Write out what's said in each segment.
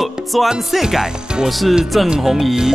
报全世界，我是郑宏仪。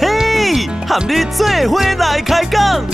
嘿，和你做伙来开讲。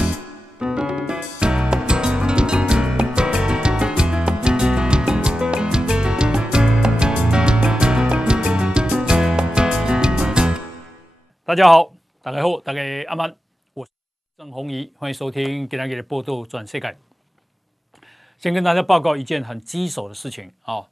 大家好，大家好，大家阿曼，我是郑宏仪，欢迎收听今天的报道转世界。先跟大家报告一件很棘手的事情啊。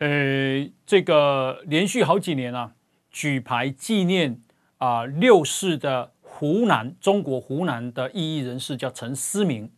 呃，这个连续好几年啊，举牌纪念啊、六四的湖南中国湖南的异议人士叫陈思明，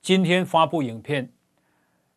今天发布影片，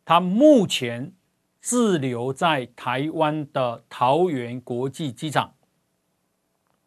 他目前滞留在台湾的桃园国际机场，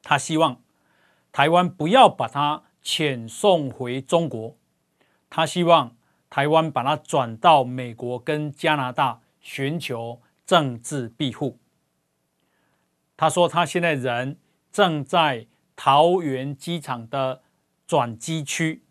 他希望台湾不要把他遣送回中国，他希望台湾把他转到美国跟加拿大。寻求政治庇护。他说，他现在人正在桃园机场的转机区。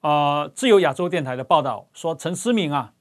呃，自由亚洲电台的报道说，陈思明啊，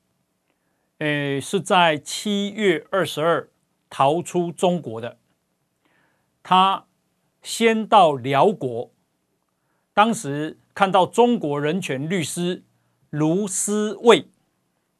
诶，是在七月二十二逃出中国的。他先到辽国，当时看到中国人权律师卢思卫。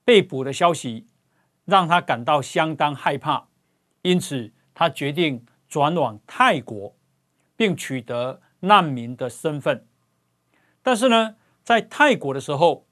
被捕的消息让他感到相当害怕，因此他决定转往泰国，并取得难民的身份。但是呢，在泰国的时候，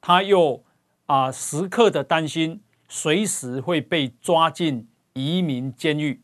他又啊、时刻的担心随时会被抓进移民监狱，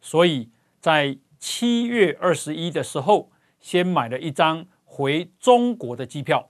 所以在七月二十一的时候，先买了一张回中国的机票。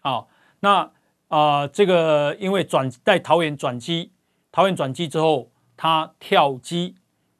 好，那。啊、这个因为转在桃园转机，桃园转机之后，他跳机，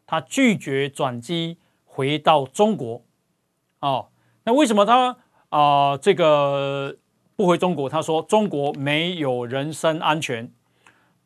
他拒绝转机回到中国。哦，那为什么他啊、这个不回中国？他说中国没有人身安全，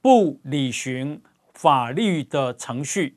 不履行法律的程序，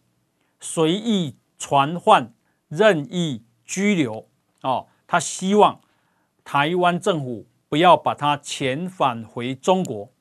随意传唤、任意拘留。哦，他希望台湾政府。不要把他遣返回中国。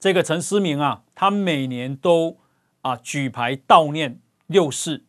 这个陈思明啊，他每年都啊举牌悼念六四，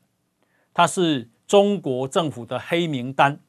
他是中国政府的黑名单。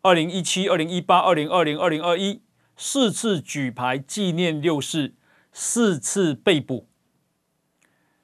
二零一七、二零一八、二零二零、二零二一四次举牌纪念六四，四次被捕。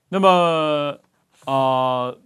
那么啊、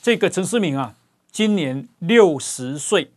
这个陈思明啊，今年六十岁。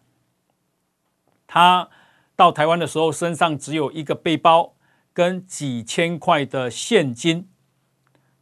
他到台湾的时候，身上只有一个背包跟几千块的现金。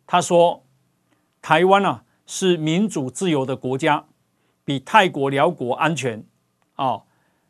他说：“台湾啊，是民主自由的国家，比泰国、寮国安全啊、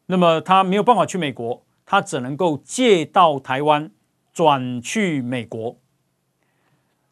那么他没有办法去美国，他只能够借到台湾转去美国。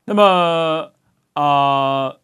那么啊、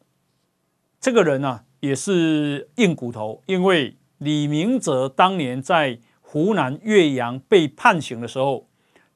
这个人呢、啊，也是硬骨头，因为李明哲当年在。”湖南岳阳被判刑的时候，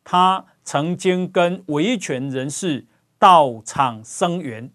他曾经跟维权人士到场声援。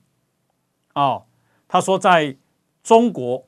哦，他说，在中国，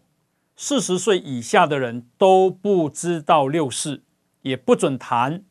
四十岁以下的人都不知道六四，也不准谈。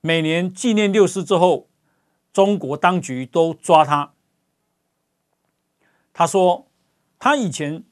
每年纪念六四之后，中国当局都抓他。他说，他以前。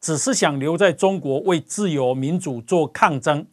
只是想留在中国为自由民主做抗争，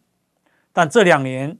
但这两年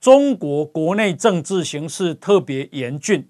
中国国内政治形势特别严峻，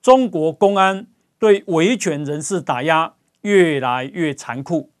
中国公安对维权人士打压越来越残酷，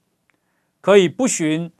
可以不循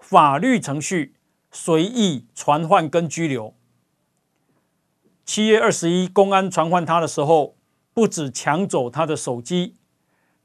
法律程序随意传唤跟拘留。七月二十一，公安传唤他的时候，不止抢走他的手机，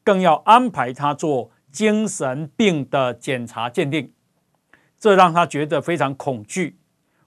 更要安排他做。精神病的检查鉴定，这让他觉得非常恐惧。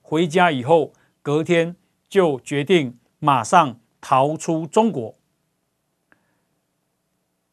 回家以后，隔天就决定马上逃出中国。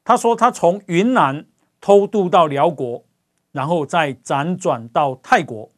他说，他从云南偷渡到辽国，然后再辗转到泰国，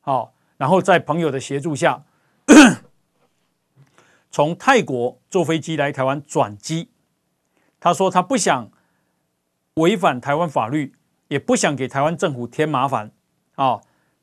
好，然后在朋友的协助下，从泰国坐飞机来台湾转机。他说，他不想。违反台湾法律，也不想给台湾政府添麻烦啊！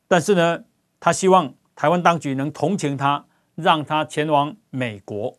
但是呢，他希望台湾当局能同情他，让他前往美国。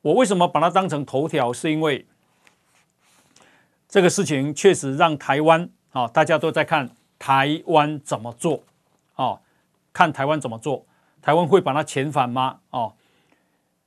我为什么把它当成头条？是因为这个事情确实让台湾啊，大家都在看台湾怎么做啊，看台湾怎么做，台湾会把它遣返吗？哦，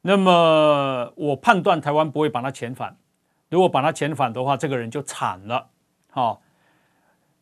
那么我判断台湾不会把它遣返。如果把它遣返的话，这个人就惨了。好，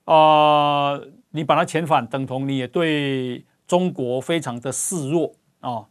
啊，你把他遣返，等同你也对中国非常的示弱啊。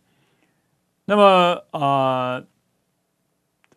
那么啊。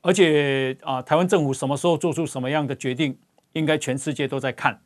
而且啊，台湾政府什么时候做出什么样的决定，应该全世界都在看。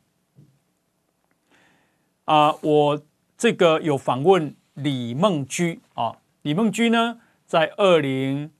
啊，我这个有访问李梦居啊，李梦居呢，在二零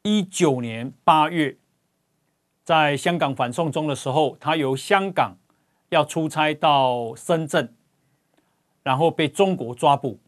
一九年八月，在香港反送中的时候，他由香港要出差到深圳，然后被中国抓捕，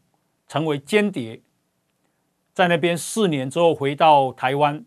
成为间谍，在那边四年之后回到台湾。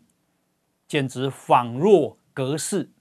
简直恍若隔世。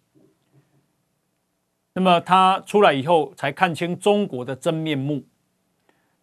那么他出来以后，才看清中国的真面目。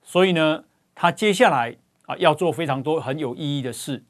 所以呢，他接下来啊要做非常多很有意义的事。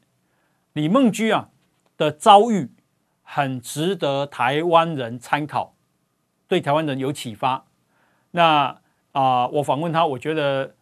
李梦居啊的遭遇很值得台湾人参考，对台湾人有启发。那啊，我访问他，我觉得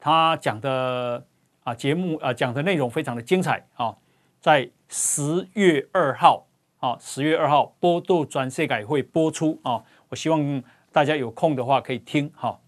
他讲的啊节目啊讲的内容非常的精彩啊。在十月二号，啊，十月二号播度转世改会播出啊，我希望大家有空的话可以听哈。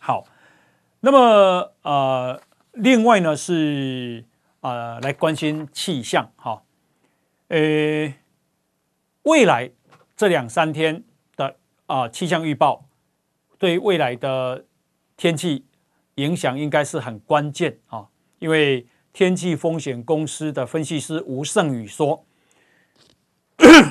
好，那么呃，另外呢是呃来关心气象哈，呃，未来这两三天的啊气象预报对未来的天气影响应该是很关键啊，因为。天气风险公司的分析师吴胜宇说：“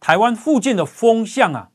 台湾附近的风向啊，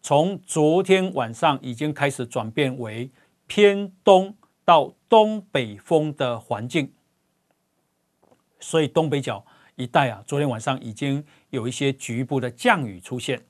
从昨天晚上已经开始转变为偏东到东北风的环境，所以东北角一带啊，昨天晚上已经有一些局部的降雨出现。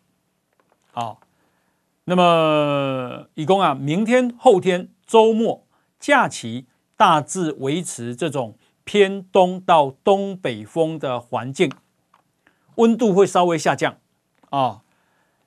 好，那么以供啊，明天、后天、周末、假期。”大致维持这种偏东到东北风的环境，温度会稍微下降啊，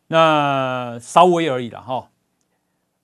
那稍微而已了哈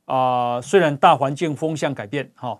啊。虽然大环境风向改变哈，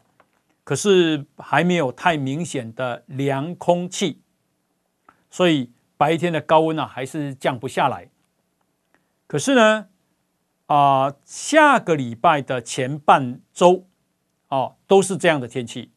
可是还没有太明显的凉空气，所以白天的高温啊还是降不下来。可是呢啊，下个礼拜的前半周。哦，都是这样的天气。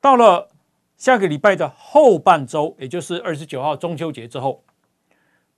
到了下个礼拜的后半周，也就是二十九号中秋节之后，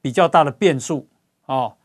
比较大的变数啊，呃、哦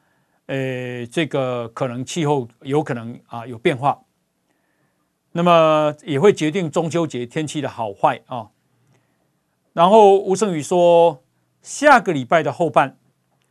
欸，这个可能气候有可能啊有变化，那么也会决定中秋节天气的好坏啊、然后吴胜宇说，下个礼拜的后半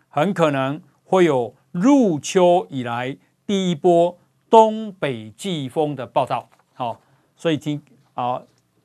很可能会有入秋以来第一波。东北季风的报道，好，所以听啊，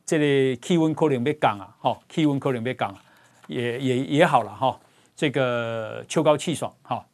这里气温可能要降啊，好，气温可能要降，也也也好了哈，这个秋高气爽哈。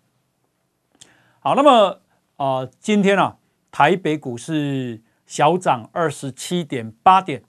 好，那么啊，今天啊，台北股市小涨二十七点八点，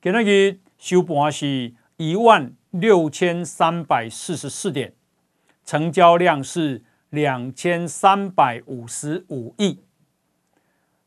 今日收盘是一万六千三百四十四点，成交量是两千三百五十五亿。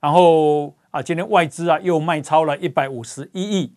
然后啊，今天外资啊又卖超了一百五十一亿，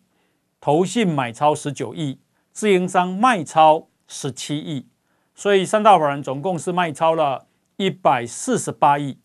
投信买超十九亿，自营商卖超十七亿，所以三大法人总共是卖超了一百四十八亿。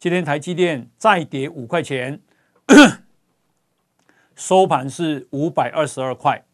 今天台积电再跌五块钱，收盘是五百二十二块。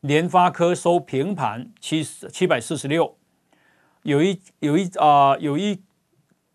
联发科收平盘七十七百四十六。有一有一啊、有一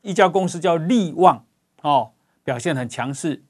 一家公司叫力旺哦。表现很强势，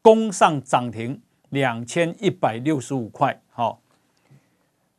攻上涨停两千一百六十五块。好，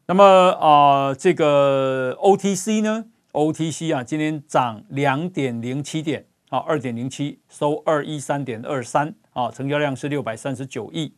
那么啊、这个 OTC 呢？OTC 啊，今天涨两点零七点，啊，二点零七，收二一三点二三，啊，成交量是六百三十九亿。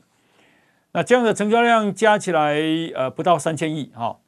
那这样的成交量加起来，呃，不到三千亿。哈，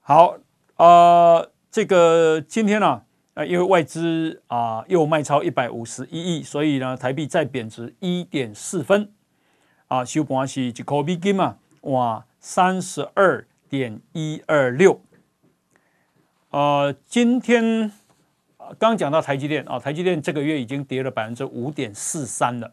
好，呃，这个今天呢、啊？因为外资啊又卖超一百五十一亿，所以呢台币再贬值一点四分啊，收盘是一块美金嘛，哇，三十二点一二六。呃，今天刚讲到台积电啊，台积电这个月已经跌了百分之五点四三了，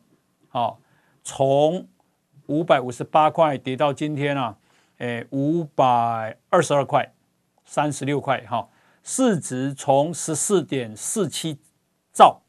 好，从五百五十八块跌到今天啊，诶，五百二十二块，三十六块哈，市值从十四点四七兆，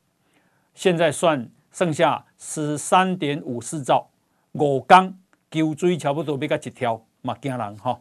现在算剩下十三点五四兆，五缸救追差不多比较一条，嘛惊人哈。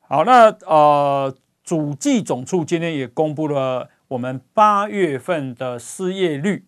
好，那呃。主计总处今天也公布了我们八月份的失业率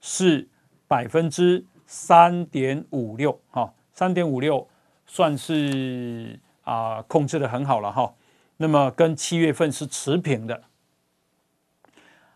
是百分之三点五六，哈，三点五六算是啊控制得很好了哈。那么跟七月份是持平的。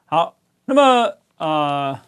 好，那么呃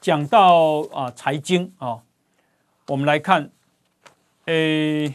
讲到啊财经啊，我们来看，诶，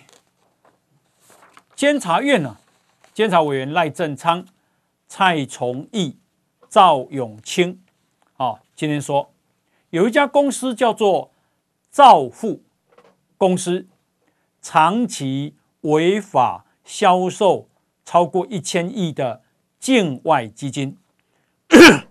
监察院呢？监察委员赖正昌、蔡崇义、赵永清，啊，今天说有一家公司叫做兆富公司，长期违法销售超过一千亿的境外基金，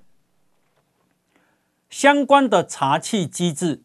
相关的查气机制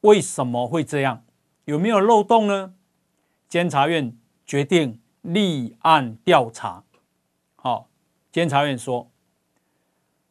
为什么会这样？有没有漏洞呢？监察院决定。立案调查，监察院说，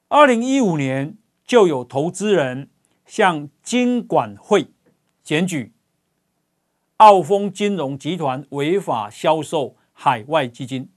二零一五年就有投资人向金管会检举澳丰金融集团违法销售海外基金。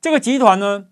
这个集团呢，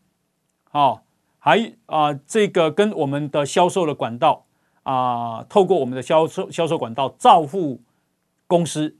哦，还啊，这个跟我们的销售的管道啊，透过我们的销售销售管道兆富公司。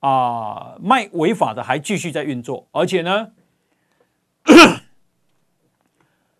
啊，卖违法的还继续在运作，而且呢，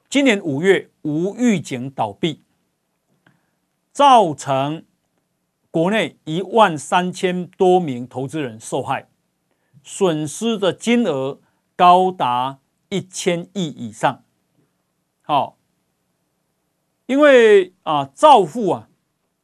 今年五月无预警倒闭，造成国内一万三千多名投资人受害，损失的金额高达一千亿以上。好，因为啊，兆富啊，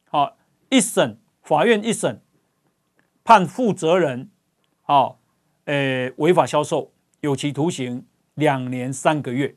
好一审法院一审。判负责人，好，诶，违法销售，有期徒刑两年三个月。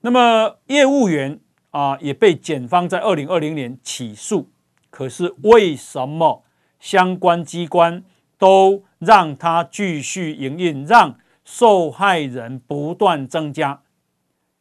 那么业务员啊，也被检方在二零二零年起诉。可是为什么相关机关都让他继续营运，让受害人不断增加？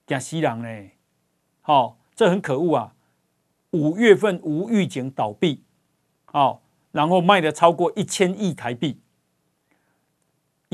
假西郎呢？好，这很可恶啊！五月份无预警倒闭，好。然后卖了超过一千亿台币，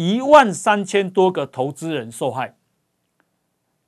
一万三千多个投资人受害。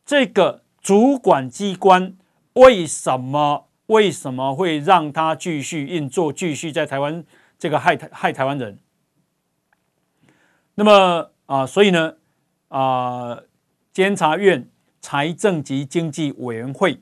这个主管机关为什么为什么会让他继续运作，继续在台湾这个害台害台湾人？那么啊，所以呢啊，监察院财政及经济委员会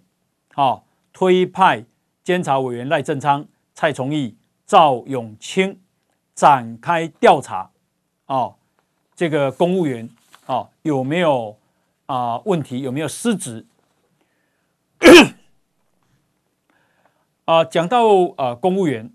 啊推派监察委员赖正昌、蔡崇义。赵永清展开调查，哦，这个公务员哦有没有啊问题？有没有失职？啊，讲到啊公务员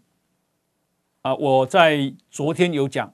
啊，我在昨天有讲，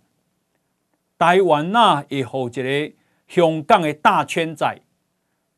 台湾那以后这个香港的大圈仔，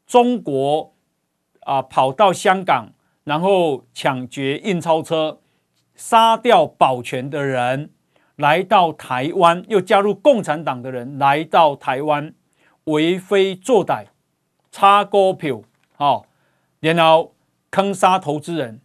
中国啊跑到香港，然后抢劫印钞车。杀掉保全的人来到台湾，又加入共产党的人来到台湾，为非作歹，插股票，好，然后坑杀投资人，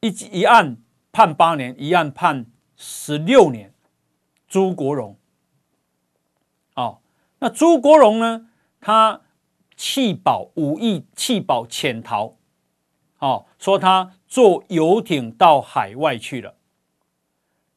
一一案判八年，一案判十六年。朱国荣，哦，那朱国荣呢？他弃保五亿，弃保潜逃，哦，说他。坐游艇到海外去了，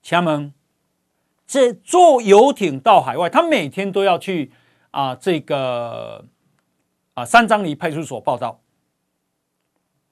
请问，这坐游艇到海外，他每天都要去啊，这个啊三张犁派出所报到，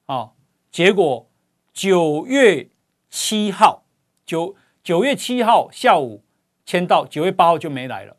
啊，结果九月七号九九月七号下午签到，九月八号就没来了。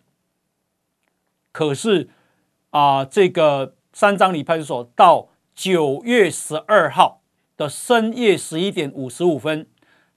可是啊，这个三张犁派出所到九月十二号。的深夜十一点五十五分，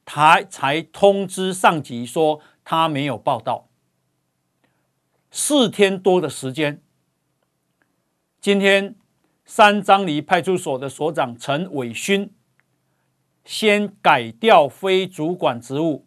他才通知上级说他没有报到。四天多的时间，今天三张犁派出所的所长陈伟勋先改调非主管职务，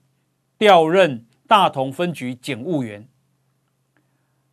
调任大同分局警务员，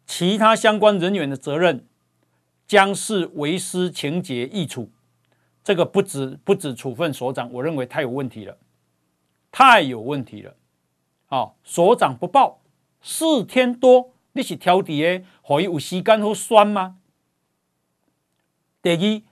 其他相关人员的责任将是为师情节议处。这个不止不止处分所长，我认为太有问题了，太有问题了。哦，所长不报四天多。你是挑底的，可以有时间好酸吗？第一，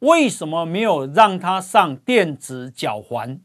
为什么没有让他上电子脚环？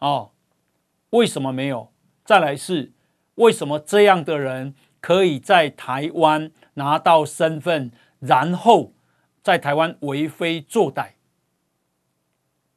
哦，为什么没有？再来是为什么这样的人可以在台湾拿到身份，然后在台湾为非作歹？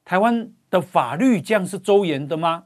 台湾的法律这样是周延的吗？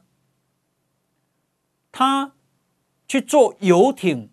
他。去坐游艇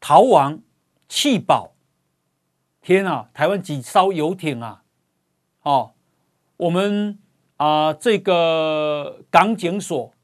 逃亡弃保，天啊！台湾几艘游艇啊！哦，我们啊、这个港警所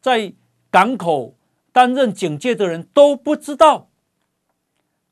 在港口担任警戒的人都不知道，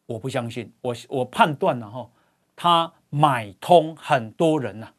我不相信，我我判断了哈，他买通很多人呐，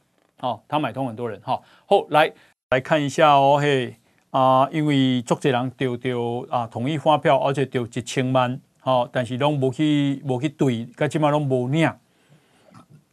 哦，他买通很多人哈。后来来看一下哦，嘿。啊，因为足侪人丢丢啊，统一发票，而且丢一千万，好，但是拢无去无去对，佮起码拢无领。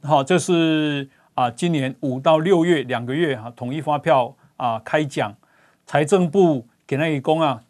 好，这是啊，今年五到六月两个月哈，统一发票啊开奖，财政部给那个讲啊，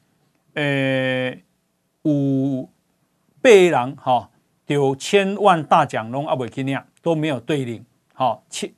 诶，五倍人哈，丢千万大奖拢阿未去领，都没有对领，好，千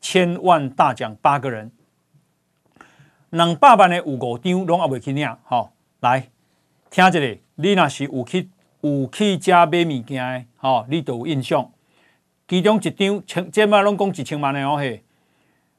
千万大奖八个人。两百万的有五张拢也未去领，好，来听一下，你若是有去有去家买物件的，好，你都有印象。其中一张千，即摆拢讲一千万的哦嘿，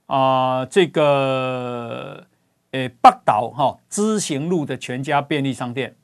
啊，这个诶北投哈知行路的全家便利商店，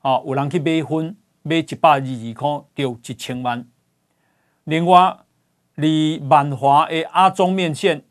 啊，有人去买分，买一百二二块，就一千万。另外，离万华的阿中面线，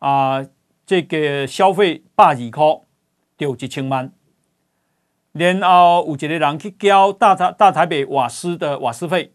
啊。这个消费百二块，就一千万。然后有一个人去交大大台北瓦斯的瓦斯费，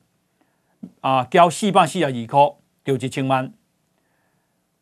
啊，交四百四十二块，就一千万。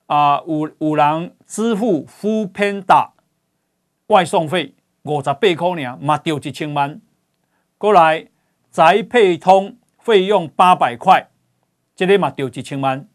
啊，有有人支付 f o o p a n d a 外送费五十八块呢，嘛就一千万。过来宅配通费用八百块，这里嘛丢一千万。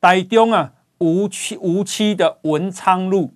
台中啊。无期无期的文昌路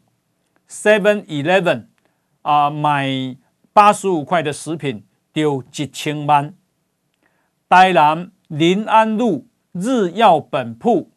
Seven Eleven 啊，买八十五块的食品丢一千万。台南临安路日药本铺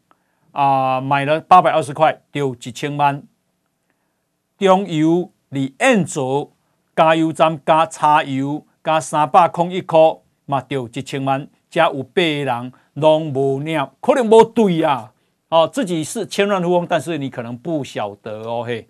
啊，买了八百二十块丢一千万。中油李安卓加油站加柴油加三百空一块嘛丢一千万，加有八个人拢无领，可能无对呀。哦，自己是千万富翁，但是你可能不晓得哦嘿。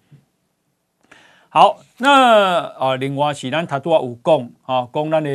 好，那啊，另外是咱他都要有讲啊，讲咱的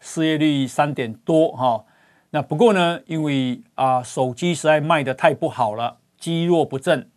失业率三点多哈。那不过呢，因为啊，手机实在卖得太不好了，积弱不振。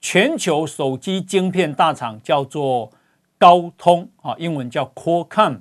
全球手机晶片大厂叫做高通啊，英文叫 Qualcomm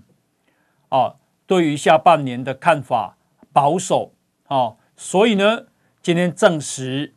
啊，对于下半年的看法保守哦，所以呢，今天证实。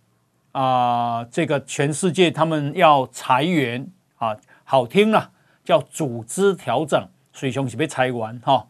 啊、呃，这个全世界他们要裁员啊，好听了，叫组织调整，所以是被裁完哈。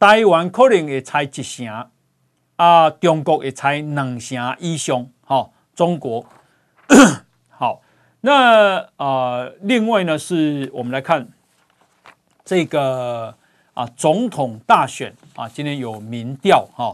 台湾可能也裁一成，啊，中国也裁两成以上，哈，中国 好。那啊、呃，另外呢，是我们来看这个啊，总统大选啊，今天有民调哈，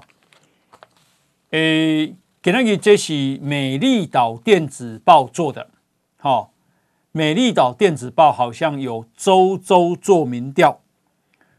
诶。给那个，这是美丽岛电子报做的，好，美丽岛电子报好像有周周做民调，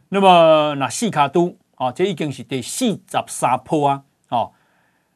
那么那细卡都啊，这已经是第四十三波啊，好，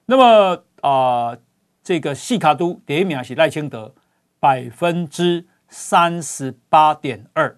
那么啊，这个细卡都第一名是赖清德，百分之三十八点二，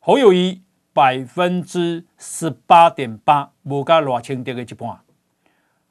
侯友谊百分之十八点八，无加赖清德的一半，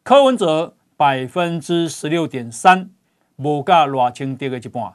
柯文哲。百分之十六点三，无加赖清德的一半。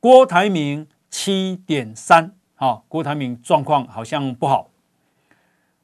郭台铭七点三，好，郭台铭状况好像不好。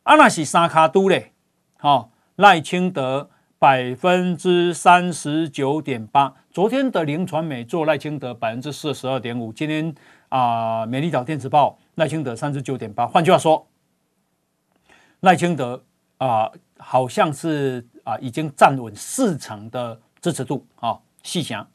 啊，那是三卡都嘞，好，赖清德百分之三十九点八，昨天的林传美做赖清德百分之四十二点五，今天啊，美丽岛电子报赖清德三十九点八，换句话说，赖清德啊，好像是啊，已经站稳四成的支持度啊，四成，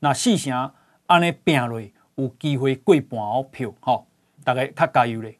那四成按呢拼落有机会过半票，哈，大概较加油嘞。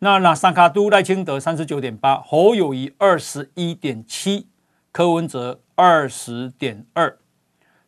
那那三卡都赖清德三十九点八，侯友宜二十一点七，柯文哲二十点二，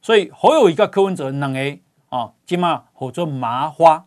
所以侯友宜跟柯文哲两个啊，今嘛合作麻花，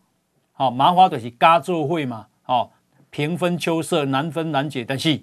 好麻花就是加做会嘛，好平分秋色，难分难解，但是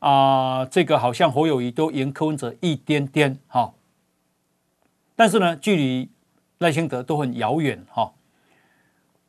啊，这个好像侯友宜都赢柯文哲一点点，哈，但是呢，距离赖清德都很遥远，哈，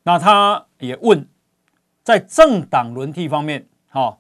那他也问。在政党轮替方面，哈，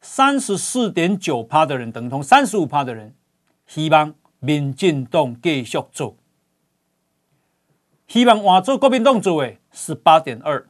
三十四点九趴的人等同三十五趴的人，希望民进党继续做，希望换做国民党做的十八点二，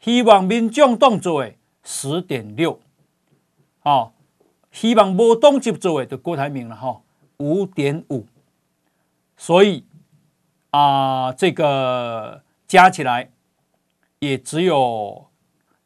希望民众党做的十点六，啊，希望无党籍做的就郭台铭了哈，五点五，所以啊，这个加起来也只有。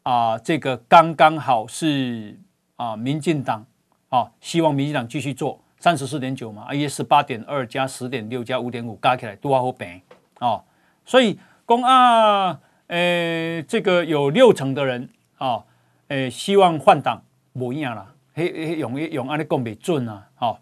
啊，这个刚刚好是啊，民进党啊，希望民进党继续做三十四点九嘛，啊，也十八点二加十点六加五点五加起来多少倍啊？所以公啊，呃，这个有六成的人啊，呃，希望换党不一样了了，嘿，嘿，用用安尼讲不准啊，好。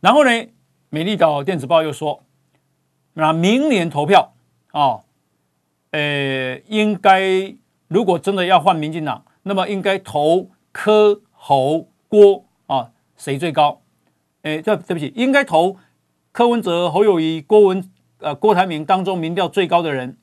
然后呢，美丽岛电子报又说，那明年投票啊，呃，应该。如果真的要换民进党，那么应该投柯侯郭啊，谁最高？哎，对对不起，应该投柯文哲、侯友谊、郭文呃郭台铭当中民调最高的人，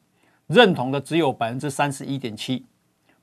认同的只有百分之三十一点七，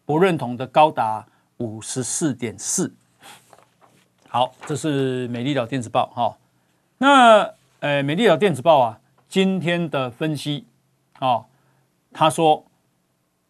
不认同的高达五十四点四。好，这是美丽岛电子报哈、那呃，美丽岛电子报啊，今天的分析啊、哦，他说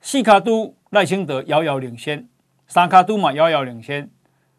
西卡都。赖清德遥遥领先，三脚督嘛遥遥领先，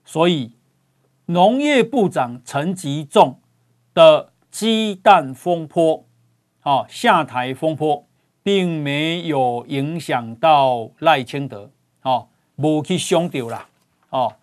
所以农业部长陈吉仲的鸡蛋风波，啊下台风波，并没有影响到赖清德，哦，无去伤到啦，哦，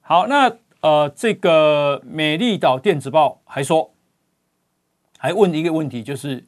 好，那呃这个美丽岛电子报还说，还问一个问题，就是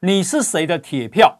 你是谁的铁票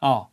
啊？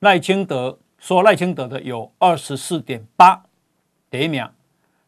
赖清德说赖清德的有二十四点八，第一名；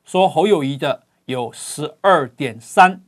说侯友宜的有十二点三，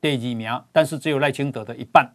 第二名。但是只有赖清德的一半。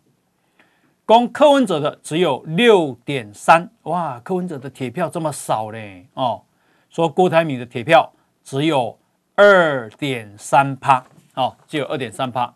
讲柯文哲的只有六点三，哇，柯文哲的铁票这么少嘞哦。说郭台铭的铁票只有二点三趴，哦，只有二点三趴。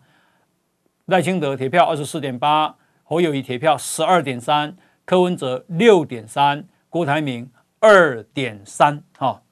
赖清德铁票二十四点八，侯友谊铁票十二点三。柯文哲六点三，郭台铭二点三，哈，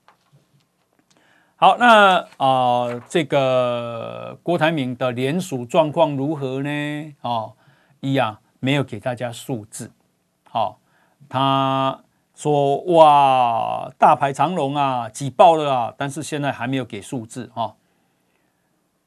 好，那啊、呃，这个郭台铭的联署状况如何呢？哦，一样没有给大家数字，好、他说哇，大排长龙啊，挤爆了啊，但是现在还没有给数字，啊、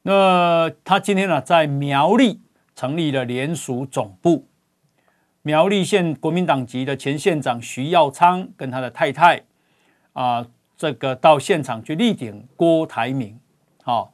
那他今天呢，在苗栗成立了联署总部。苗栗县国民党籍的前县长徐耀昌跟他的太太啊，这个到现场去力挺郭台铭，好，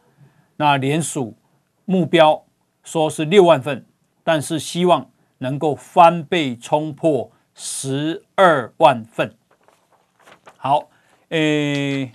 那联署目标说是六万份，但是希望能够翻倍冲破十二万份。好，诶，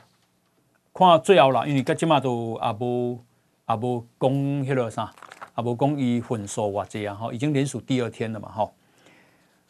看最后了，因为今嘛都阿无阿无讲迄个啥，阿无讲伊分数偌济啊，哈，已经连署第二天了嘛，哈。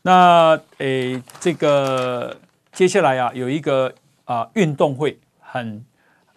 那诶，这个接下来啊，有一个啊运动会，很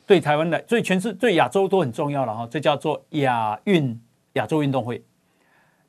对台湾来，对全世对亚洲都很重要了哈。这叫做亚运亚洲运动会。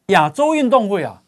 亚洲运动会啊，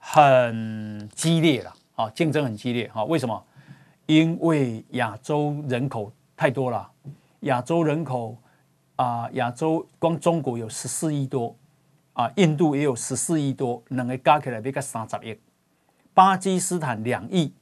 很激烈了啊，竞争很激烈啊。为什么？因为亚洲人口太多了，亚洲人口啊，亚洲光中国有十四亿多啊，印度也有十四亿多，两个加起来比个三十亿，巴基斯坦两亿，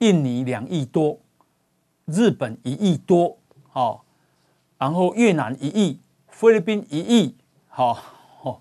印尼两亿多，日本一亿多，好，然后越南一亿，菲律宾一亿，好，哦，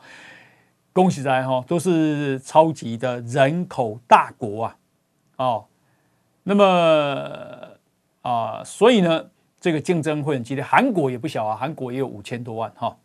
恭喜在哈，都是超级的人口大国啊，哦，那么啊，所以呢，这个竞争会很激烈，韩国也不小啊，韩国也有五千多万哈。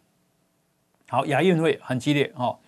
好，亚运会很激烈哦，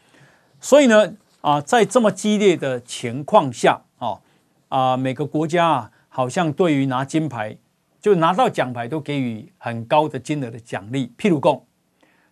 所以呢，啊，在这么激烈的情况下，哦，啊，每个国家啊，好像对于拿金牌，就拿到奖牌都给予很高的金额的奖励。譬如讲，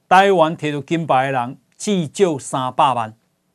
台湾铁路金牌的人，至少三百万，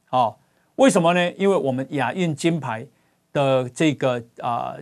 哦，为什么呢？因为我们亚运金牌的这个啊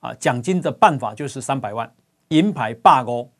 啊奖金的办法就是三百万，银牌百五，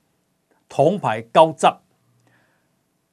铜牌高涨。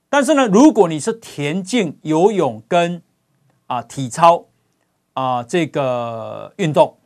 但是呢，如果你是田径、游泳跟啊体操啊这个运动，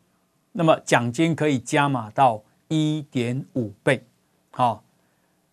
那么奖金可以加码到一点五倍，好，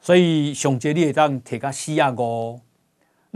所以熊杰列当铁个西亚哥，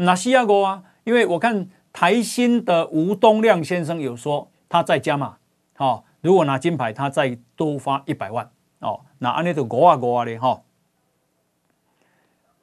那西亚哥啊，因为我看台新的吴东亮先生有说他在加码，好，如果拿金牌，他再多发一百万，哦，那安尼都五啊五啊的哈，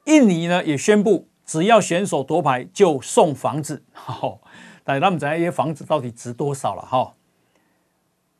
印尼呢也宣布。只要选手夺牌就送房子，好，但是他们这些房子到底值多少了哈？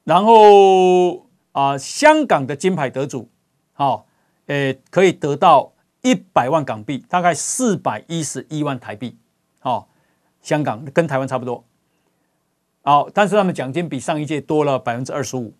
然后啊、香港的金牌得主，好，诶，可以得到一百万港币，大概四百一十一万台币，好，香港跟台湾差不多，好，但是他们奖金比上一届多了百分之二十五。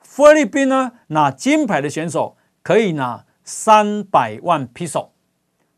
菲律宾呢，拿金牌的选手可以拿三百万披索，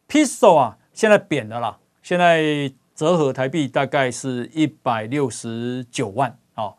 披索啊。现在贬了啦，现在折合台币大概是一百六十九万啊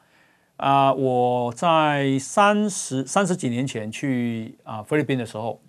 啊！我在三十三十几年前去啊菲律宾的时候，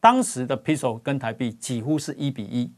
当时的 peso 跟台币几乎是一比一，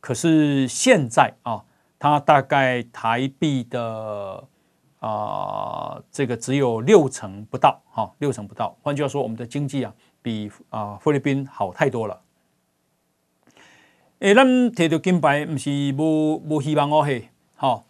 可是现在啊，它大概台币的啊这个只有六成不到，哈，六成不到。换句话说，我们的经济啊比啊菲律宾好太多了。诶，咱摕到金牌，不是无无希望哦嘿，好。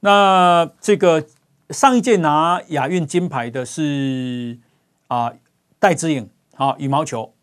那这个上一届拿亚运金牌的是啊戴资颖，好羽毛球，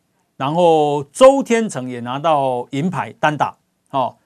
然后周天成也拿到银牌单打，好，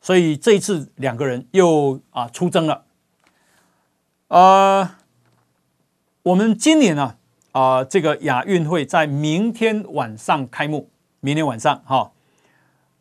所以这一次两个人又啊出征了。呃，我们今年呢啊这个亚运会在明天晚上开幕，明天晚上哈。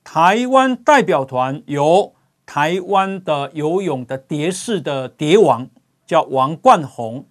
台湾代表团由台湾的游泳的蝶式的蝶王叫王冠宏，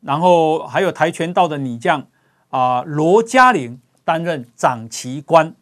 然后还有跆拳道的女将啊罗嘉玲担任掌旗官，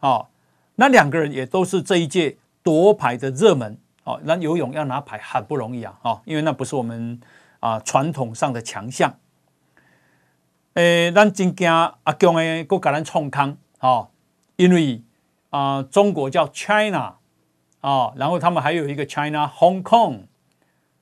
哦，那两个人也都是这一届夺牌的热门哦。那游泳要拿牌很不容易啊，哦，因为那不是我们啊传统上的强项。诶，咱真惊阿强诶，搁甲咱创康哦，因为。啊、中国叫 China、哦，然后他们还有一个 China Hong Kong，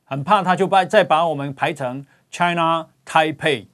很怕他就把再把我们排成 China Taipei。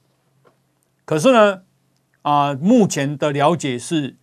可是呢，啊、目前的了解是，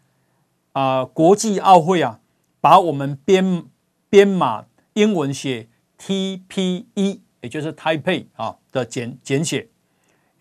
啊、国际奥会啊，把我们编编码英文写 TPE，也就是 Taipei 啊的简简写。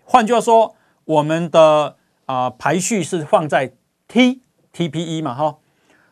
换句话说，我们的啊、排序是放在 T TPE 嘛，哈。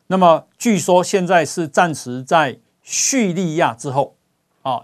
那么据说现在是暂时在叙利亚之后，啊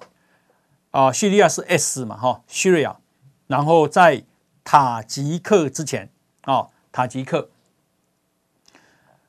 啊，叙利亚是 S 嘛哈，叙利亚，然后在塔吉克之前，啊，塔吉克，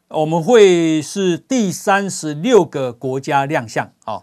我们会是第三十六个国家亮相，啊，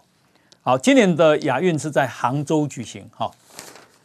好，今年的亚运是在杭州举行，哈，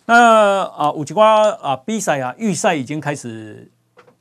那啊，五吉瓜啊，比赛啊，预赛已经开始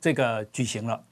这个举行了，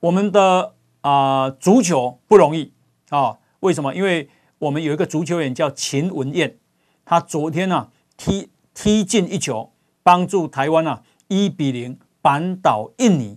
我们的。啊、足球不容易啊、哦！为什么？因为我们有一个足球员叫秦文燕，他昨天呢、啊、踢踢进一球，帮助台湾啊一比零扳倒印尼。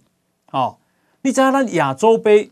哦，你知道那亚洲杯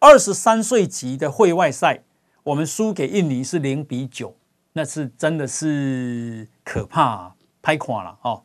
二十三岁级的会外赛，我们输给印尼是零比九，那是真的是可怕、啊，拍垮了哦。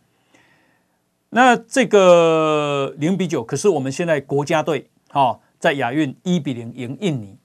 那这个零比九，可是我们现在国家队，哦。在亚运一比零赢印尼，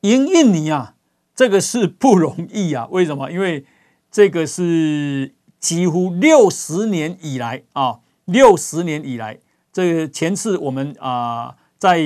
赢印尼啊，这个是不容易啊。为什么？因为这个是几乎六十年以来啊，六十年以来，这个前次我们啊，在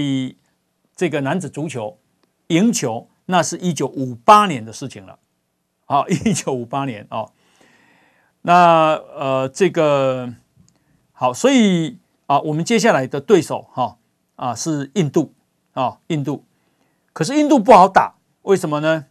这个男子足球赢球，那是一九五八年的事情了。好，一九五八年哦。那呃，这个好，所以啊，我们接下来的对手哈啊是印度啊，印度。可是印度不好打，为什么呢？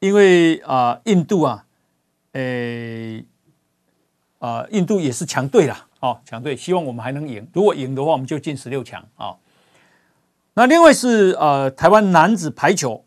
因为啊，印度啊，诶啊，印度也是强队啦，哦，强队，希望我们还能赢。如果赢的话，我们就进十六强啊。那另外是呃，台湾男子排球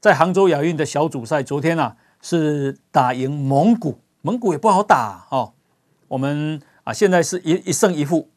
在杭州亚运的小组赛，昨天啊是打赢蒙古，蒙古也不好打哦。我们啊现在是一一胜一负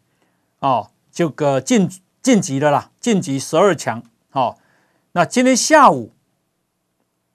哦，这个晋晋级了啦，晋级十二强。好，那今天下午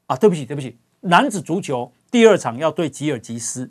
啊，对不起，对不起，男子足球第二场要对吉尔吉斯，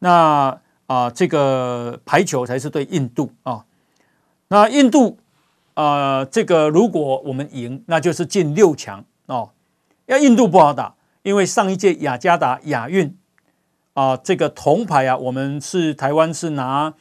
那啊，这个排球才是对印度啊。那印度啊，这个如果我们赢，那就是进六强哦。要印度不好打，因为上一届雅加达亚运啊，这个铜牌啊，我们是台湾是拿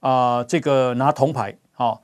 啊，这个拿铜牌，好，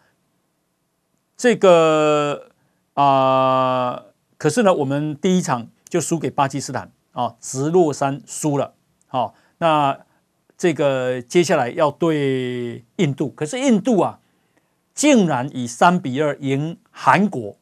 这个。啊、可是呢，我们第一场就输给巴基斯坦啊，直落三输了。啊、那这个接下来要对印度，可是印度啊，竟然以三比二赢韩国。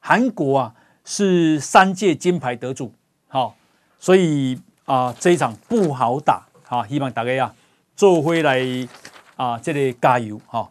韩国啊是三届金牌得主，好、哦，所以啊、呃、这一场不好打。好、哦，希望大家呀做回来啊，这里加油哈、哦。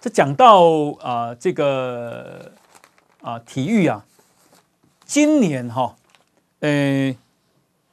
这讲到啊、呃、这个。啊，体育啊，今年哈，呃，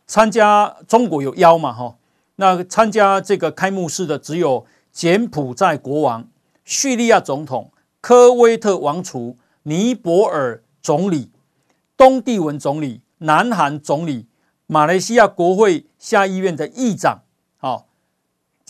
参加中国有邀嘛哈，那参加这个开幕式的只有柬埔寨国王、叙利亚总统、科威特王储、尼泊尔总理、东帝汶总理、南韩总理、马来西亚国会下议院的议长，好，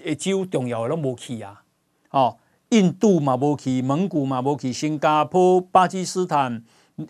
诶，几乎重要的都没去啊，哦。印度嘛没去，蒙古嘛没去，新加坡、巴基斯坦、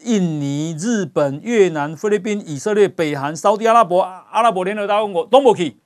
印尼、日本、越南、菲律宾、以色列、北韩、沙特阿拉伯、阿拉伯联合大公国都没去。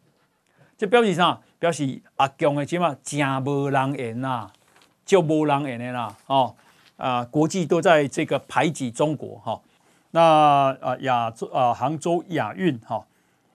这表示啥？表示阿强的起码真无人缘呐，就无人缘的啦。哦啊，国际都在这个排挤中国哈。那啊亚洲啊杭州亚运哈，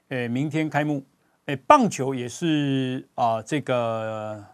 诶明天开幕。诶棒球也是啊这个。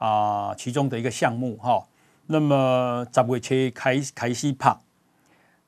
啊，其中的一个项目哈，那么十月初开开始拍。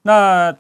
那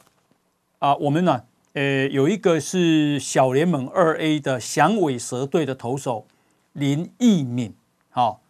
啊，我们呢，呃，有一个是小联盟二 A 的响尾蛇队的投手林义敏，好，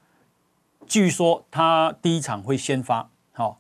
据说他第一场会先发，好。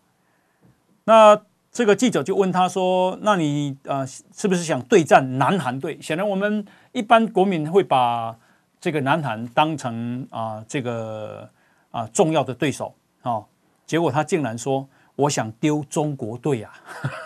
那这个记者就问他说：“那你啊，是不是想对战南韩队？”显然，我们一般国民会把。这个南韩当成啊这个啊重要的对手啊，结果他竟然说我想丢中国队啊，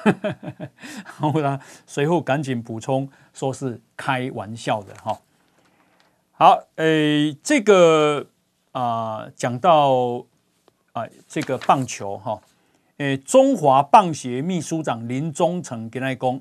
然后他随后赶紧补充说是开玩笑的哈。好，诶，这个啊讲到啊这个棒球哈，诶，中华棒协秘书长林忠诚跟他讲，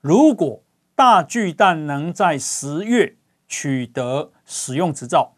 如果大巨蛋能在十月。取得使用执照，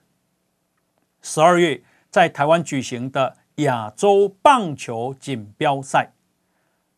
十二月在台湾举行的亚洲棒球锦标赛，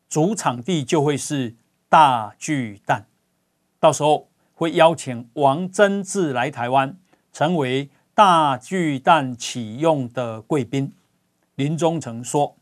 主场地就会是大巨蛋，到时候会邀请王贞治来台湾，成为大巨蛋启用的贵宾。林忠诚说，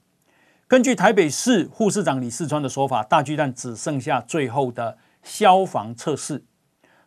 根据台北市副市长李世川的说法，大巨蛋只剩下最后的消防测试，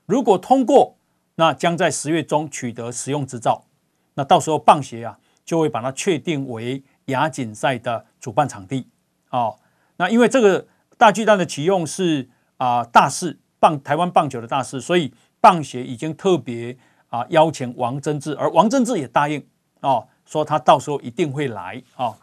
如果通过。那将在十月中取得使用执照，那到时候棒协啊就会把它确定为亚锦赛的主办场地哦。那因为这个大巨蛋的启用是啊大事，棒台湾棒球的大事，所以棒协已经特别啊邀请王贞治，而王贞治也答应哦，说他到时候一定会来哦。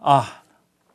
啊，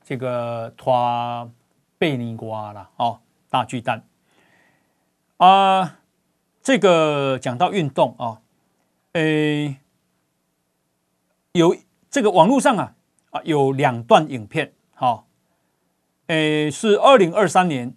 这个拖贝尼瓜了哦，大巨蛋啊。这个讲到运动啊，诶，有这个网络上啊啊有两段影片，哈，诶，是二零二三年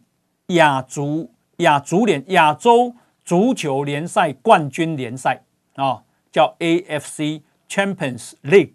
亚足亚足联亚洲足球联赛冠军联赛啊，叫 AFC Champions League，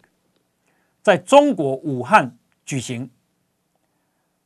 在中国武汉举行。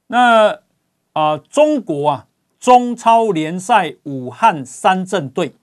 那啊、中国啊，中超联赛武汉三镇队，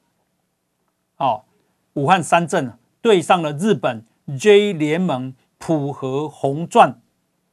哦，武汉三镇对上了日本 J 联盟浦和红钻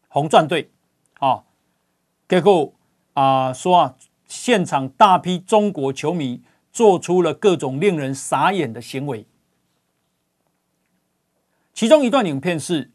红钻队，啊，结果啊说啊，现场大批中国球迷做出了各种令人傻眼的行为，其中一段影片是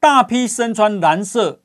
大批身穿蓝色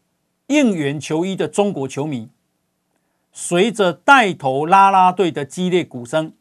应援球衣的中国球迷，随着带头啦啦队的激烈鼓声，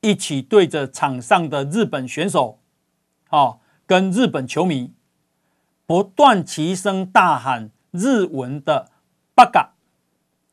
一起对着场上的日本选手，啊，跟日本球迷。不断齐声大喊日文的“八嘎”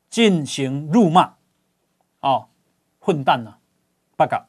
进行辱骂，哦，混蛋呐，八嘎。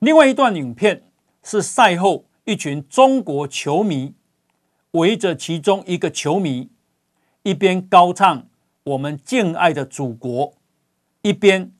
另外一段影片是赛后一群中国球迷围着其中一个球迷，一边高唱“我们敬爱的祖国”，一边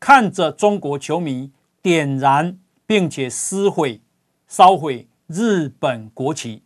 看着中国球迷点燃并且撕毁、烧毁日本国旗。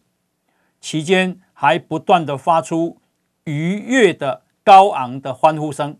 期间还不断的发出愉悦的高昂的欢呼声。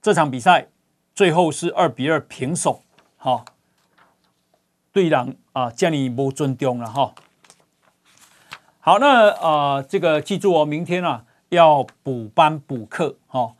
这场比赛最后是二比二平手，哈，对人啊，叫你不尊重了哈。好，那呃，这个记住哦，明天啊要补班补课哈，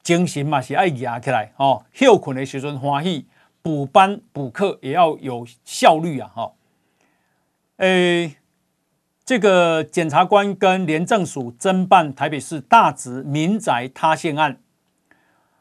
精神嘛是爱压起来哦，休困的时阵欢喜，补班补课也要有效率啊哈，诶。这个检察官跟廉政署侦办台北市大直民宅塌陷案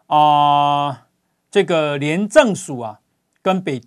啊、这个廉政署啊跟北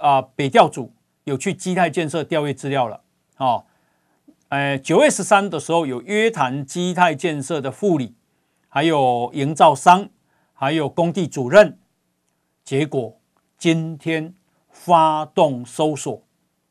啊、北调组有去基泰建设调阅资料了哦，诶九月十三的时候有约谈基泰建设的副理，还有营造商，还有工地主任，结果今天发动搜索，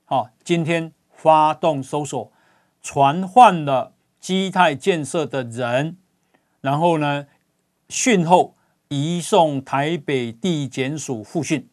好、哦，今天发动搜索。传唤了基泰建设的人，然后呢，讯后移送台北地检署复讯。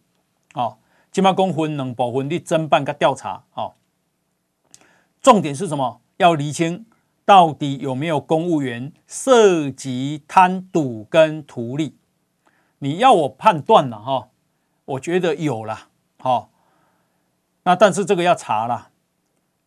啊，今嘛公分两部分的侦办跟调查。啊，重点是什么？要厘清到底有没有公务员涉及贪赌跟图利。你要我判断了哈，我觉得有了。好，那但是这个要查了。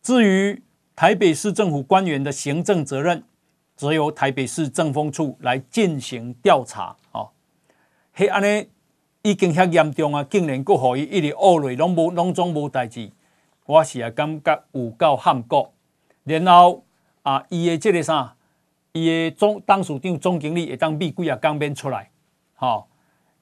至于。台北市政府官员的行政责任，只由台北市政风处来进行调查。哦，嘿，安尼已经遐严重啊，竟然阁予伊一直恶累，拢无拢总无代志，我是啊感觉有够喊过。然后啊，伊的这个啥，伊的总当署长、总经理会当秘几啊刚变出来，吼，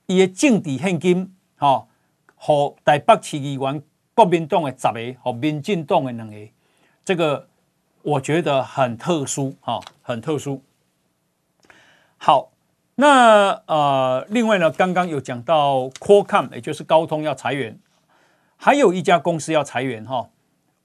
伊的政治献金，吼，和台北市议员国民党的十个，和民进党的两个。这个我觉得很特殊哈，很特殊。好，那呃，另外呢，刚刚有讲到 Qualcomm，也就是高通要裁员，还有一家公司要裁员哈，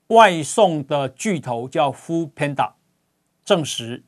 外送的巨头叫 Foodpanda，证实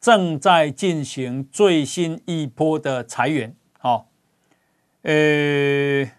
正在进行最新一波的裁员。好，呃，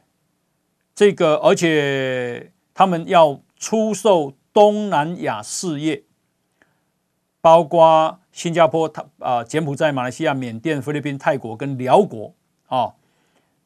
这个而且他们要出售。东南亚事业包括新加坡、泰啊、柬埔寨、马来西亚、缅甸、菲律宾、泰国跟寮国啊，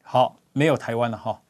好，没有台湾了哈。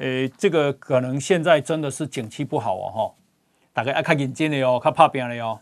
呃，这个可能现在真的是景气不好哦哈，大概要看眼睛了哟，看怕边了哟。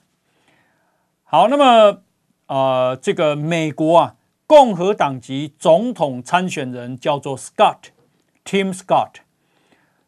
好，那么啊，这个美国啊，共和党籍总统参选人叫做 Scott，Tim Scott，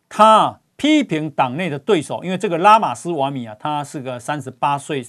他。批评党内的对手，因为这个拉马斯瓦米啊，他是个三十八岁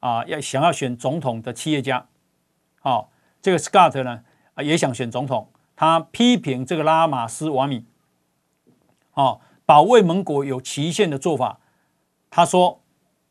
啊，要想要选总统的企业家。好，这个 Scott 呢啊也想选总统，他批评这个拉马斯瓦米，哦，保卫盟国有期限的做法。他说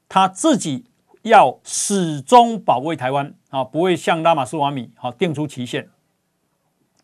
他自己要始终保卫台湾啊，不会向拉马斯瓦米好定出期限。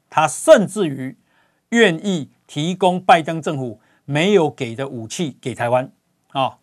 他甚至于愿意提供拜登政府。没有给的武器给台湾啊，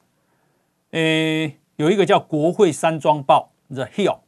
诶，有一个叫《国会山庄报》The Hill，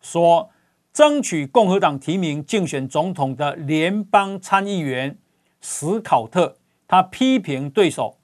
说争取共和党提名竞选总统的联邦参议员史考特，他批评对手，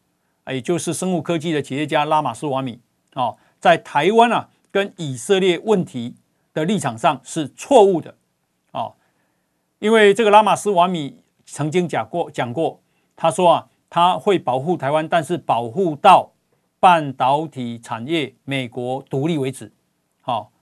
也就是生物科技的企业家拉马斯瓦米啊，在台湾啊跟以色列问题的立场上是错误的啊，因为这个拉马斯瓦米曾经讲过讲过，他说啊，他会保护台湾，但是保护到半导体产业美国独立为止。好，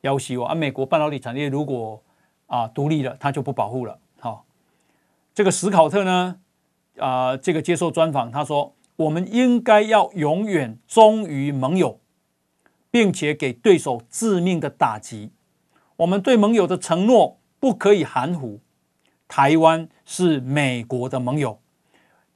要挟我啊！美国半导体产业如果啊独立了，他就不保护了。好，这个史考特呢啊，这个接受专访，他说：“我们应该要永远忠于盟友，并且给对手致命的打击。我们对盟友的承诺不可以含糊。台湾是美国的盟友。”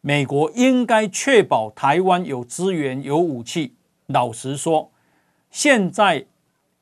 美国应该确保台湾有资源、有武器。老实说，现在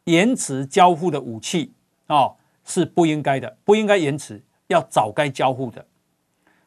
延迟交付的武器啊、是不应该的，不应该延迟，要早该交付的。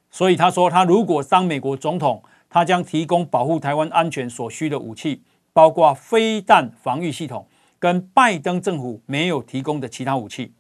所以他说，他如果当美国总统，他将提供保护台湾安全所需的武器，包括飞弹防御系统，跟拜登政府没有提供的其他武器。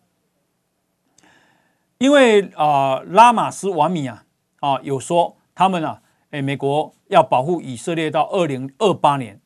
因为啊、拉马斯瓦米啊啊有说。他们啊，哎，美国要保护以色列到二零二八年，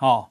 哦，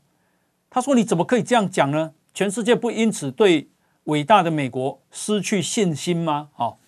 他说：“你怎么可以这样讲呢？全世界不因此对伟大的美国失去信心吗？”好，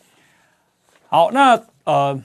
好，那呃，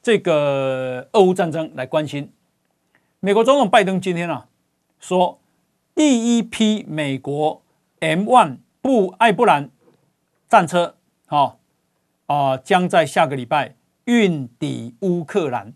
这个俄乌战争来关心，美国总统拜登今天啊说，第一批美国 M1 布艾布兰战车，好啊，将在下个礼拜。运抵乌克兰，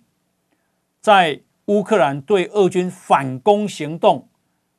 在乌克兰对俄军反攻行动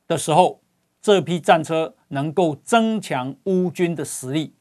的时候，这批战车能够增强乌军的实力。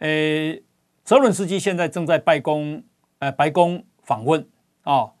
诶，泽伦斯基现在正在白宫，呃，白宫访问啊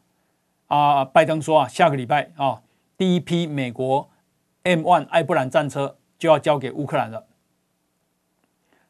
啊，拜登说啊，下个礼拜啊，第一批美国 M1 艾布兰战车就要交给乌克兰了。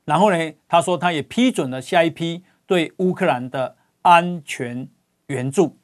然后呢，他说他也批准了下一批。对乌克兰的安全援助，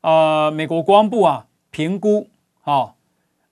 呃，美国国防部啊评估，啊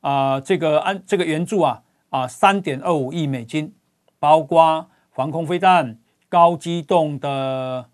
啊，这个安这个援助啊啊三点二五亿美金，包括防空飞弹、高机动的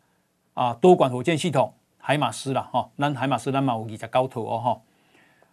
啊多管火箭系统海马斯了哈，那海马斯那么武器在高头哦哈，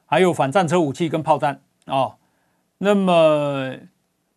还有反战车武器跟炮弹哦，那么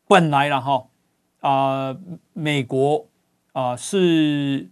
本来了哈啊美国。啊、是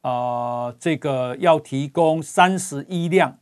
啊、呃，这个要提供三十一辆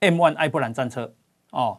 M1 艾布兰战车哦。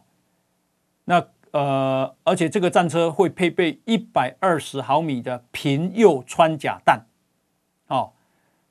那呃，而且这个战车会配备一百二十毫米的平右穿甲弹哦。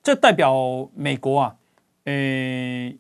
这代表美国啊，呃，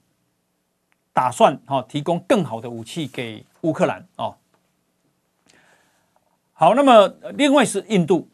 打算哈、哦、提供更好的武器给乌克兰哦。好，那么另外是印度。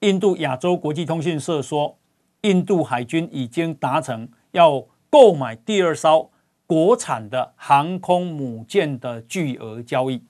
印度亚洲国际通讯社说，印度海军已经达成要购买第二艘国产的航空母舰的巨额交易。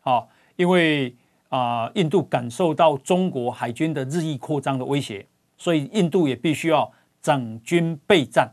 啊，因为啊，印度感受到中国海军的日益扩张的威胁，所以印度也必须要整军备战。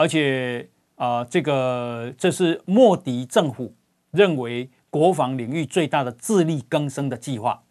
而且啊，这个这是莫迪政府认为国防领域最大的自力更生的计划。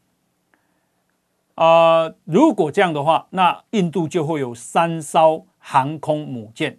啊、如果这样的话，那印度就会有三艘航空母舰。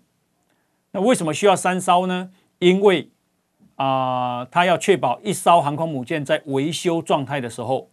那为什么需要三艘呢？因为啊、呃，它要确保一艘航空母舰在维修状态的时候，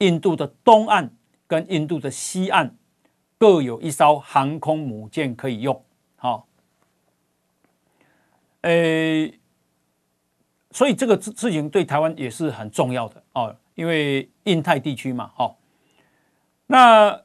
印度的东岸跟印度的西岸各有一艘航空母舰可以用。好，诶，所以这个事事情对台湾也是很重要的哦，因为印太地区嘛，哦。那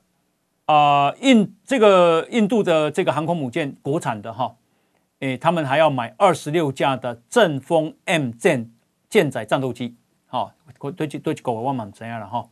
啊、印这个印度的这个航空母舰国产的哈，诶，他们还要买二十六架的阵风 M 舰舰载战斗机，好，对对对，狗万满怎样了哈？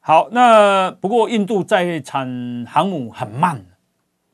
好，那不过印度在产航母很慢，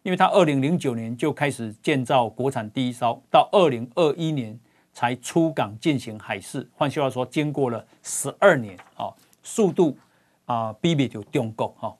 因为它二零零九年就开始建造国产第一艘，到二零二一年才出港进行海试，换句话说，经过了十二年啊，速度。啊，比比就中国哈。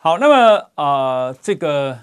好，那么啊、呃，这个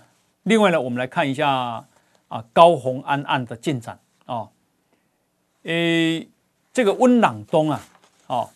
另外呢，我们来看一下啊高虹安案的进展啊。诶，这个温朗东啊，哦，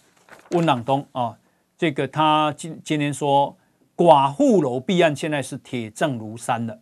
温朗东啊、哦，这个他今今天说寡妇楼弊案现在是铁证如山了，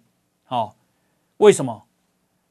哦，为什么？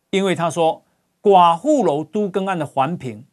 因为他说寡妇楼都更案的环评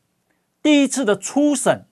第一次的初审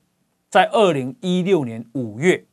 在二零一六年五月，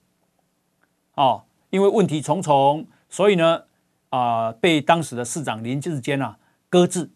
哦，因为问题重重，所以呢，啊、被当时的市长林志坚啊搁置。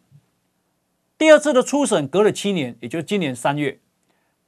第二次的初审隔了七年，也就是今年三月，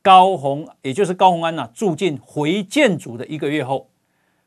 高虹也就是高虹安呐、住进回建组的一个月后，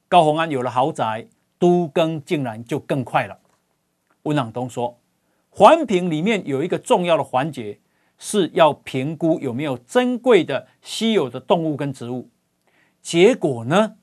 高虹安有了豪宅，都更竟然就更快了。温朗东说，环评里面有一个重要的环节，是要评估有没有珍贵的稀有的动物跟植物。结果呢，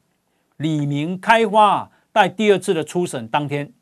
李明开花在第二次的初审当天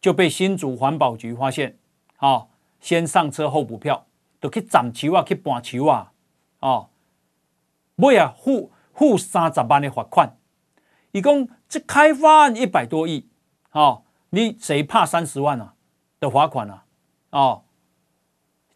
就被新竹环保局发现，啊。先上车后补票，都去斩球啊，去搬球啊，哦，尾啊付付三十万的罚款。一共这开发案一百多亿，哦，你谁怕三十万啊的罚款啊？哦，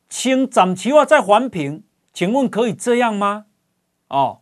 先斩球啊再环评，请问可以这样吗？哦，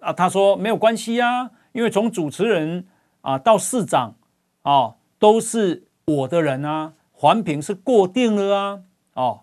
啊，他说没有关系啊，因为从主持人啊到市长哦都是我的人啊。环评是过定了啊，哦，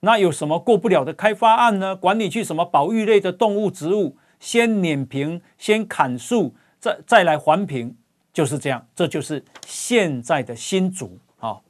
那有什么过不了的开发案呢？管你去什么保育类的动物植物，先碾平，先砍树，再再来环评，就是这样，这就是现在的新竹啊、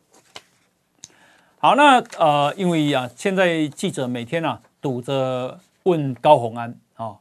好，那呃，因为啊，现在记者每天啊堵着问高虹安啊、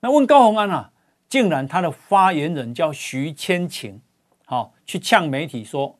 那问高虹安啊，竟然他的发言人叫徐千晴，好、哦、去呛媒体说。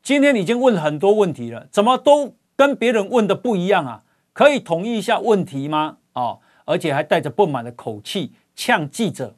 今天已经问很多问题了，怎么都跟别人问的不一样啊？可以统一一下问题吗？哦，而且还带着不满的口气呛记者，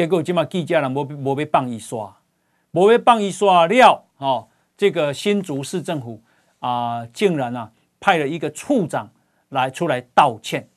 结果今嘛记者人没没被棒一刷，没被棒一刷料哦，这个新竹市政府啊、竟然啊派了一个处长来出来道歉，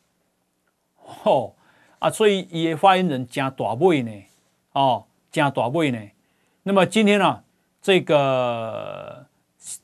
哦啊，所以也发言人真大尾呢，哦，真大尾呢。那么今天呢、啊？这个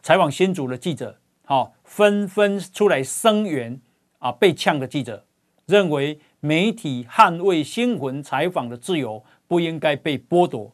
采访新竹的记者，好，纷纷出来声援啊，被呛的记者认为媒体捍卫新闻采访的自由不应该被剥夺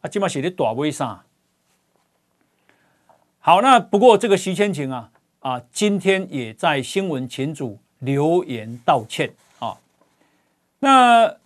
啊，起码写的大微上。好，那不过这个徐千晴啊啊，今天也在新闻群组留言道歉啊，那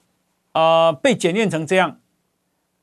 啊被检验成这样。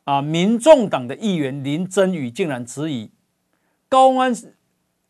啊！民众党的议员林珍羽竟然质疑高安讲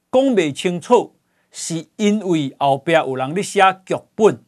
不清楚，是因为后边有人在写剧本。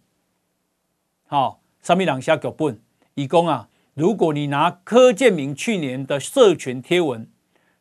好，什么人写剧本？伊讲啊，如果你拿柯建铭去年的社群贴文，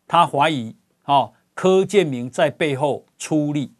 他怀疑，好，柯建铭在背后出力。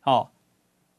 好，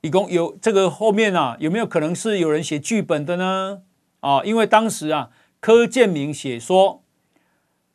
伊讲有这个后面啊，有没有可能是有人写剧本的呢？啊，因为当时啊，柯建铭写说。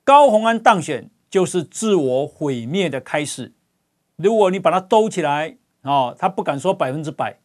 高虹安当选就是自我毁灭的开始。如果你把它兜起来，哦，他不敢说百分之百，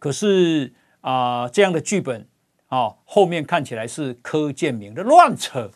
可是啊、呃，这样的剧本，哦，后面看起来是柯建铭的乱扯，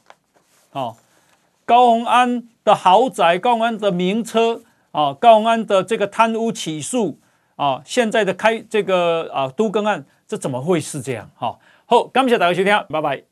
哦，高虹安的豪宅，高虹安的名车，啊，高虹安的这个贪污起诉，啊，现在的开这个啊都更案，这怎么会是这样？好，好，感谢大家收听，拜拜。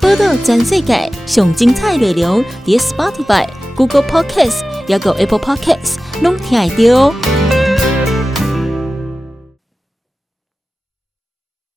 报道全世界上精彩内容，伫 Spotify、Google Podcasts，还有 Apple Podcasts，拢听得到。